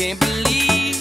can't believe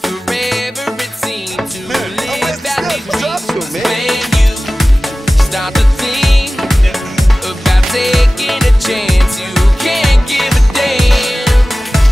forever it seemed to live that dreams when you start to think about taking a chance. You can't give a damn.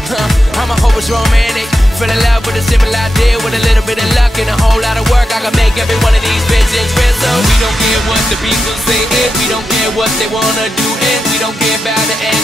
Huh, I'm a hopeless romantic. Fell in love with a simple idea with a little bit of luck and a whole lot of work. I can make every one of these visions real. So we don't care what the people say, and we don't care what they wanna do, and we don't care about it anymore.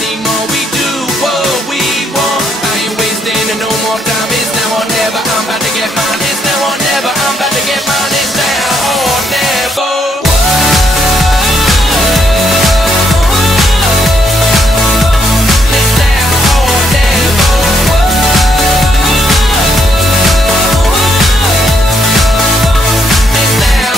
I'm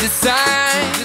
Decide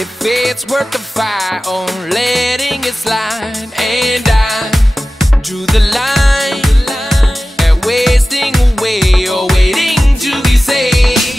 if it's worth the fight or letting it slide. And I drew the line at wasting away or waiting to be saved.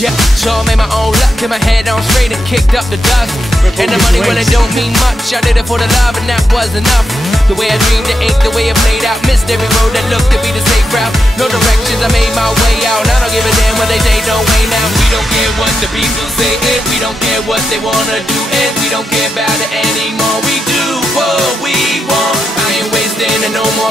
Yeah, so I made my own luck, kept my head on straight and kicked up the dust. And the money, well, it don't mean much. I did it for the love, and that was enough. The way I dreamed, it ain't the way it played out. Missed every road that looked to be the safe route. No directions, I made my way out. I don't give a damn what they say, no way now. We don't care what the people say, and we don't care what they wanna do, and we don't care about it anymore. We do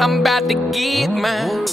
I'm about to get mine.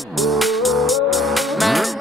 mine.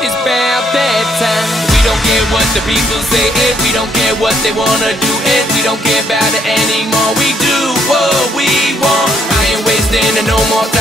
It's about that time. We don't care what the people say, and we don't care what they wanna do, and we don't care about it anymore. We do what we want. I ain't wasting no more time.